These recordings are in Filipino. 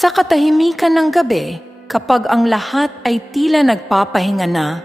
Sa katahimikan ng gabi, kapag ang lahat ay tila nagpapahinga na,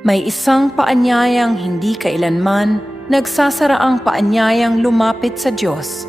may isang paanyayang hindi kailanman nagsasara ang paanyayang lumapit sa Diyos.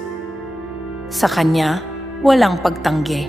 Sa Kanya, walang pagtanggi.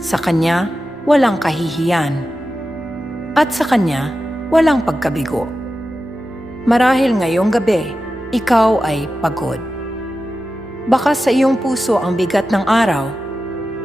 Sa Kanya, walang kahihiyan. At sa Kanya, walang pagkabigo. Marahil ngayong gabi, ikaw ay pagod. Baka sa iyong puso ang bigat ng araw,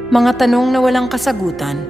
mga tanong na walang kasagutan,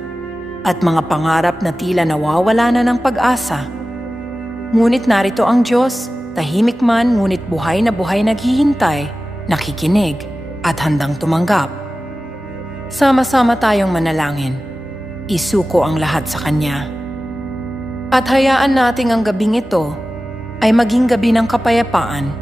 at mga pangarap na tila nawawala na ng pag-asa. Ngunit narito ang Diyos, tahimik man ngunit buhay na buhay naghihintay, nakikinig, at handang tumanggap. Sama-sama tayong manalangin. Isuko ang lahat sa Kanya. At hayaan nating ang gabing ito ay maging gabi ng kapayapaan,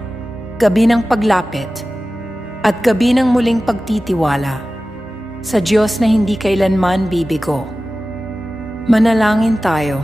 gabi ng paglapit, at gabi ng muling pagtitiwala sa Diyos na hindi kailanman bibigo. Manalangin tayo.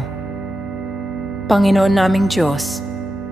Panginoon naming Diyos,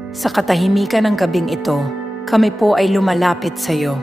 sa katahimikan ng gabing ito, kami po ay lumalapit sa iyo.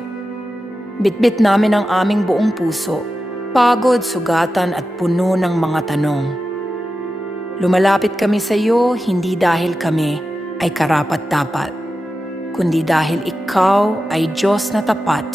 Bitbit namin ang aming buong puso, pagod, sugatan at puno ng mga tanong. Lumalapit kami sa iyo hindi dahil kami ay karapat-dapat, kundi dahil ikaw ay Diyos na tapat,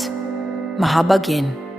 mahabagin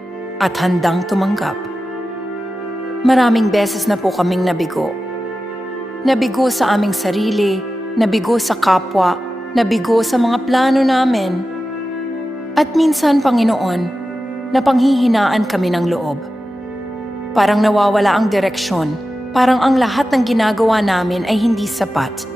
at handang tumanggap. Maraming beses na po kaming nabigo. Nabigo sa aming sarili, nabigo sa kapwa, nabigo sa mga plano namin. At minsan, Panginoon, napanghihinaan kami ng loob. Parang nawawala ang direksyon, parang ang lahat ng ginagawa namin ay hindi sapat.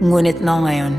Ngunit no ngayon,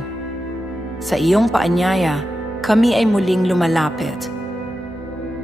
sa iyong paanyaya, kami ay muling lumalapit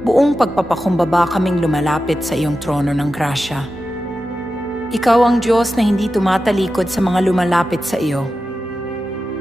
buong pagpapakumbaba kaming lumalapit sa iyong trono ng grasya. Ikaw ang Diyos na hindi tumatalikod sa mga lumalapit sa iyo.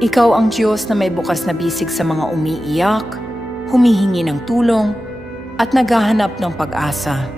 Ikaw ang Diyos na may bukas na bisig sa mga umiiyak, humihingi ng tulong, at naghahanap ng pag-asa.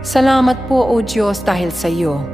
Salamat po o Diyos dahil sa iyo.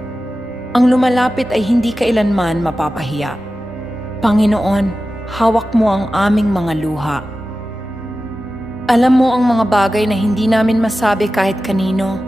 Ang lumalapit ay hindi kailanman mapapahiya. Panginoon, hawak mo ang aming mga luha alam mo ang mga bagay na hindi namin masabi kahit kanino.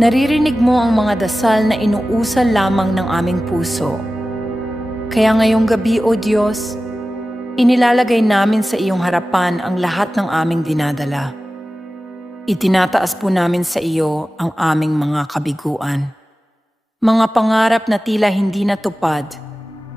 Naririnig mo ang mga dasal na inuusal lamang ng aming puso. Kaya ngayong gabi, O Diyos, inilalagay namin sa iyong harapan ang lahat ng aming dinadala. Itinataas po namin sa iyo ang aming mga kabiguan. Mga pangarap na tila hindi natupad,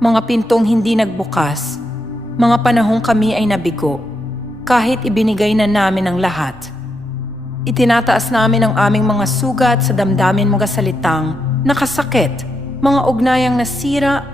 mga pintong hindi nagbukas, mga panahong kami ay nabigo kahit ibinigay na namin ang lahat. Itinataas namin ang aming mga sugat sa damdamin mga salitang nakasakit, mga ugnayang nasira,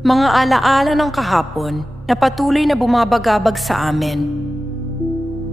mga alaala ng kahapon na patuloy na bumabagabag sa amin.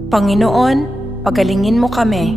Panginoon, pagalingin mo kami.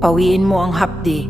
Pawiin mo ang hapdi.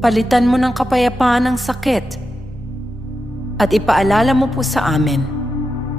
Palitan mo ng kapayapaan ng sakit. At ipaalala mo po sa amin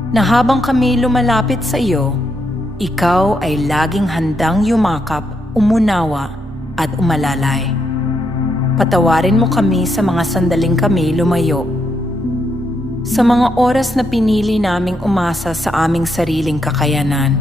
na habang kami lumalapit sa iyo, ikaw ay laging handang yumakap, umunawa at umalalay. Patawarin mo kami sa mga sandaling kami lumayo. Sa mga oras na pinili naming umasa sa aming sariling kakayanan.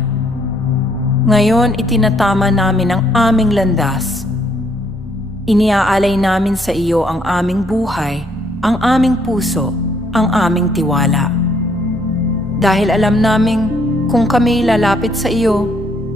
Ngayon itinatama namin ang aming landas. Iniaalay namin sa iyo ang aming buhay, ang aming puso, ang aming tiwala. Dahil alam naming kung kami lalapit sa iyo,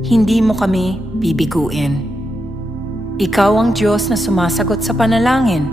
hindi mo kami bibiguin. Ikaw ang Diyos na sumasagot sa panalangin.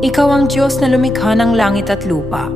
Ikaw ang Diyos na lumikha ng langit at lupa.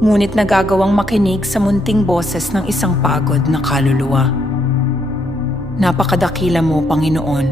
Ngunit nagagawang makinig sa munting boses ng isang pagod na kaluluwa. Napakadakila mo, Panginoon,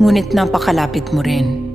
ngunit napakalapit mo rin.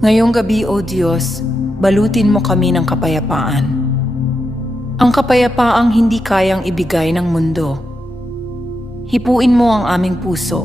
Ngayong gabi, O Diyos, balutin mo kami ng kapayapaan ang kapayapaang hindi kayang ibigay ng mundo. Hipuin mo ang aming puso.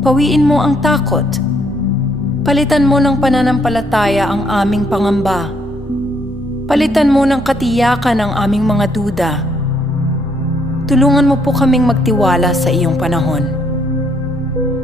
Pawiin mo ang takot. Palitan mo ng pananampalataya ang aming pangamba. Palitan mo ng katiyakan ang aming mga duda. Tulungan mo po kaming magtiwala sa iyong panahon.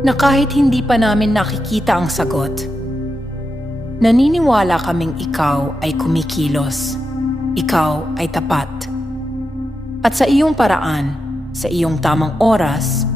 Na kahit hindi pa namin nakikita ang sagot, naniniwala kaming ikaw ay kumikilos ikaw ay tapat. At sa iyong paraan, sa iyong tamang oras,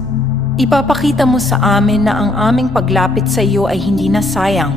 Ipapakita mo sa amin na ang aming paglapit sa iyo ay hindi na sayang,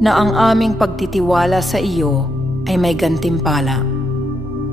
na ang aming pagtitiwala sa iyo ay may gantimpala.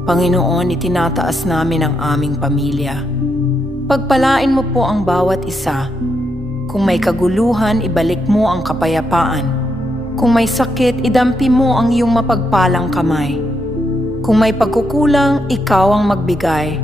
Panginoon, itinataas namin ang aming pamilya. Pagpalain mo po ang bawat isa. Kung may kaguluhan, ibalik mo ang kapayapaan. Kung may sakit, idampi mo ang iyong mapagpalang kamay. Kung may pagkukulang, ikaw ang magbigay.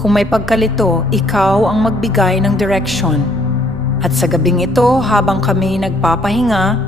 Kung may pagkalito, ikaw ang magbigay ng direksyon. At sa gabing ito, habang kami nagpapahinga,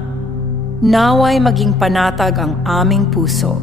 naway maging panatag ang aming puso.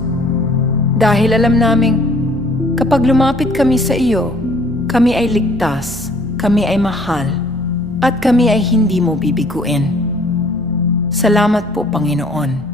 Dahil alam naming kapag lumapit kami sa iyo, kami ay ligtas, kami ay mahal, at kami ay hindi mo bibiguin. Salamat po, Panginoon.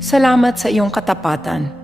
Salamat sa iyong katapatan.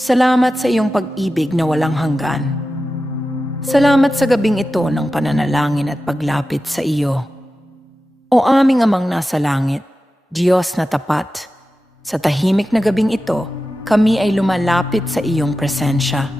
Salamat sa iyong pag-ibig na walang hanggan. Salamat sa gabing ito ng pananalangin at paglapit sa iyo. O aming amang nasa langit, Diyos na tapat, sa tahimik na gabing ito, kami ay lumalapit sa iyong presensya.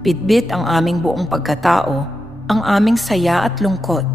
Bitbit ang aming buong pagkatao, ang aming saya at lungkot,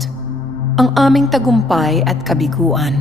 ang aming tagumpay at kabiguan,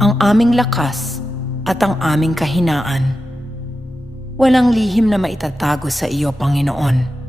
ang aming lakas at ang aming kahinaan. Walang lihim na maitatago sa iyo, Panginoon.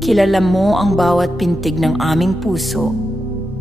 Kilala mo ang bawat pintig ng aming puso,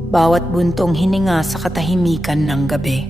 bawat buntong hininga sa katahimikan ng gabi.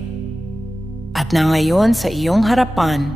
At na ngayon sa iyong harapan,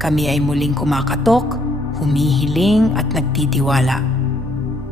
kami ay muling kumakatok, humihiling at nagtitiwala.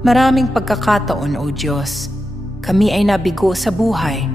Maraming pagkakataon, O Diyos, kami ay nabigo sa buhay,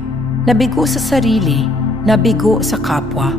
nabigo sa sarili, nabigo sa kapwa.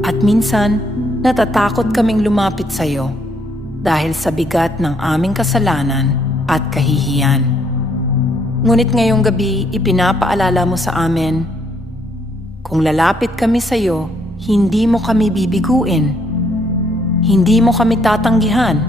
At minsan, natatakot kaming lumapit sa iyo dahil sa bigat ng aming kasalanan at kahihiyan. Ngunit ngayong gabi, ipinapaalala mo sa amin, kung lalapit kami sa iyo, hindi mo kami bibiguin. Hindi mo kami tatanggihan.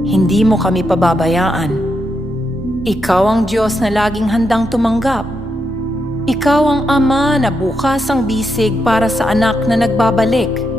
Hindi mo kami pababayaan. Ikaw ang Diyos na laging handang tumanggap. Ikaw ang Ama na bukas ang bisig para sa anak na nagbabalik.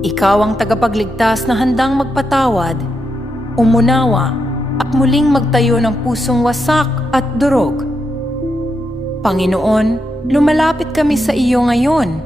Ikaw ang tagapagligtas na handang magpatawad, umunawa, at muling magtayo ng pusong wasak at durog. Panginoon, lumalapit kami sa iyo ngayon,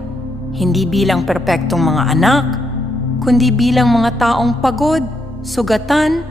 hindi bilang perpektong mga anak, kundi bilang mga taong pagod, sugatan,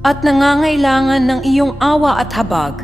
at nangangailangan ng iyong awa at habag.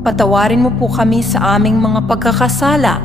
Patawarin mo po kami sa aming mga pagkakasala.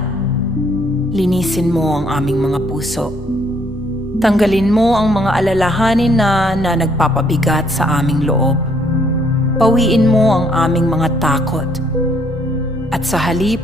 Linisin mo ang aming mga puso. Tanggalin mo ang mga alalahanin na, na nagpapabigat sa aming loob. Pawiin mo ang aming mga takot. At sa halip,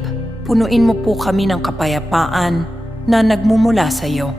punuin mo po kami ng kapayapaan na nagmumula sa iyo.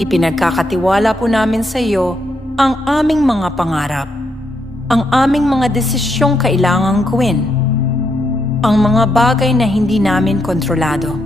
Ipinagkakatiwala po namin sa iyo ang aming mga pangarap, ang aming mga desisyong kailangang gawin, ang mga bagay na hindi namin kontrolado.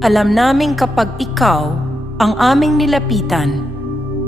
Alam namin kapag ikaw ang aming nilapitan,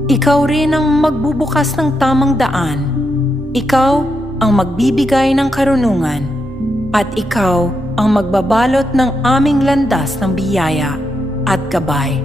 ikaw rin ang magbubukas ng tamang daan. Ikaw ang magbibigay ng karunungan at ikaw ang magbabalot ng aming landas ng biyaya at gabay.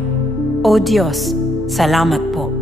O Diyos, salamat po.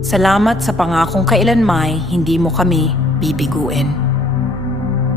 Salamat sa pangakong kailanmay hindi mo kami bibiguin.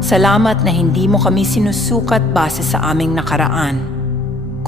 Salamat na hindi mo kami sinusukat base sa aming nakaraan,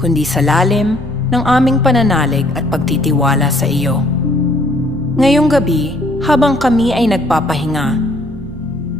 kundi sa lalim ng aming pananalig at pagtitiwala sa iyo. Ngayong gabi, habang kami ay nagpapahinga,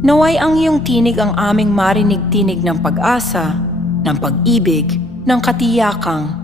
naway ang iyong tinig ang aming marinig-tinig ng pag-asa, ng pag-ibig, ng katiyakang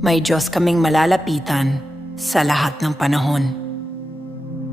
may Diyos kaming malalapitan sa lahat ng panahon.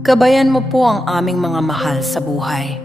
Gabayan mo po ang aming mga mahal sa buhay.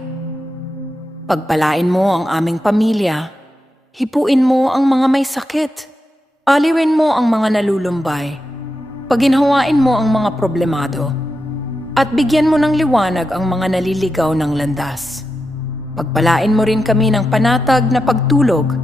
Pagpalain mo ang aming pamilya, hipuin mo ang mga may sakit, aliwin mo ang mga nalulumbay, paginhawain mo ang mga problemado, at bigyan mo ng liwanag ang mga naliligaw ng landas. Pagpalain mo rin kami ng panatag na pagtulog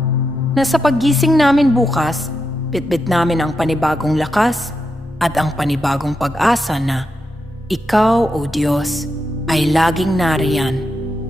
na sa paggising namin bukas, bitbit namin ang panibagong lakas at ang panibagong pag-asa na Ikaw, O Diyos, ay laging nariyan,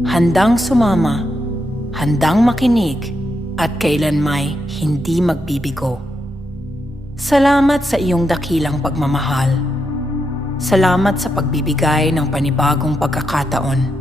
handang sumama, handang makinig, at kailanmay hindi magbibigo. Salamat sa iyong dakilang pagmamahal. Salamat sa pagbibigay ng panibagong pagkakataon.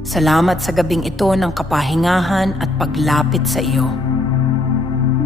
Salamat sa gabing ito ng kapahingahan at paglapit sa iyo.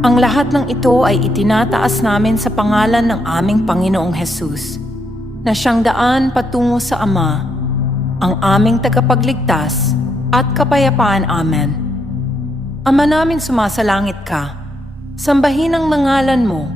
Ang lahat ng ito ay itinataas namin sa pangalan ng aming Panginoong Hesus, na siyang daan patungo sa Ama, ang aming tagapagligtas at kapayapaan amen. Ama namin sumasalangit ka, sambahin ang nangalan mo,